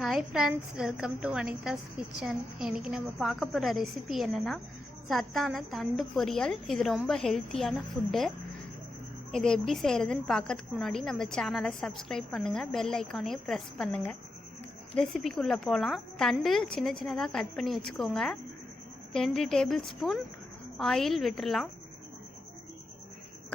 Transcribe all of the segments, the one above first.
Hi friends welcome to Vanitha's kitchen இன்றைக்கி நம்ம பார்க்க போகிற ரெசிபி என்னென்னா சத்தான தண்டு பொரியல். இது ரொம்ப ஹெல்த்தியான ஃபுட்டு இது எப்படி செய்கிறதுன்னு பார்க்கறதுக்கு முன்னாடி நம்ம சேனலை சப்ஸ்கிரைப் பண்ணுங்கள் பெல் ஐக்கானையும் ப்ரெஸ் பண்ணுங்கள் ரெசிபிக்குள்ளே போகலாம் தண்டு சின்ன சின்னதாக கட் பண்ணி வச்சுக்கோங்க. ரெண்டு டேபிள் ஸ்பூன் ஆயில் விட்டுறலாம்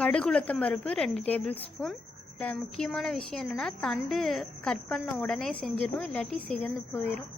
கடுகுளத்தம் பருப்பு ரெண்டு டேபிள் ஸ்பூன் முக்கியமான விஷயம் என்னென்னா தண்டு கட் பண்ண உடனே செஞ்சிடணும் இல்லாட்டி சிகந்து போயிடும்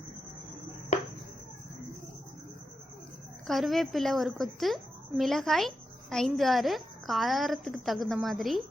கருவேப்பிலை ஒரு கொத்து மிளகாய் ஐந்து ஆறு காரத்துக்கு தகுந்த மாதிரி.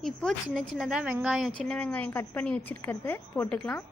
இப்போது சின்ன சின்னதாக வெங்காயம் சின்ன வெங்காயம் கட் பண்ணி வச்சுருக்கிறது போட்டுக்கலாம்.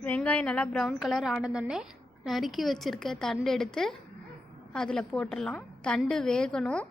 வெங்காயம் நல்லா ப்ரௌன் கலர் ஆனதுடனே நறுக்கி வச்சுருக்க தண்டு எடுத்து அதில் போட்டுடலாம். தண்டு வேகணும்.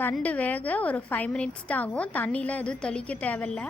தண்டு வேக ஒரு ஃபைவ் மினிட்ஸ் தான் ஆகும். தண்ணியில் எதுவும் தெளிக்க தேவையில்ல.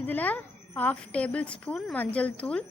இதில் ஆஃப் டேபிள் ஸ்பூன் மஞ்சள் தூள்.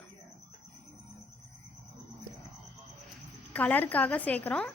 கலருக்காக சேர்க்குறோம்.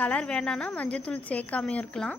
கலர் வேண்டான்னா மஞ்சள் தூள் சேர்க்காமையும் இருக்கலாம்.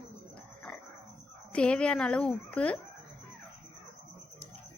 தேவையான அளவு உப்பு.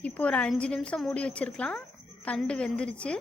இப்போ ஒரு அஞ்சு நிமிஷம் மூடி வச்சுருக்கலாம். தண்டு வெந்துருச்சு.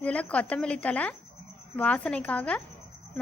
இதில் கொத்தமல்லி தலை வாசனைக்காக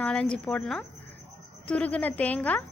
நாலஞ்சு போடலாம். துருகின தேங்காய்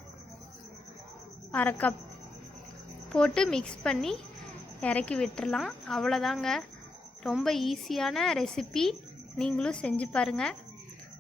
அரை கப் போட்டு மிக்ஸ் பண்ணி இறக்கி விட்டுறலாம். அவ்வளோதாங்க. ரொம்ப ஈஸியான ரெசிபி நீங்களும் செஞ்சு பாருங்கள்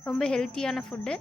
ரொம்ப ஹெல்த்தியான ஃபுட்டு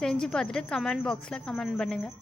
செஞ்சு பார்த்துட்டு கமெண்ட் பாக்ஸில் கமெண்ட் பண்ணுங்கள்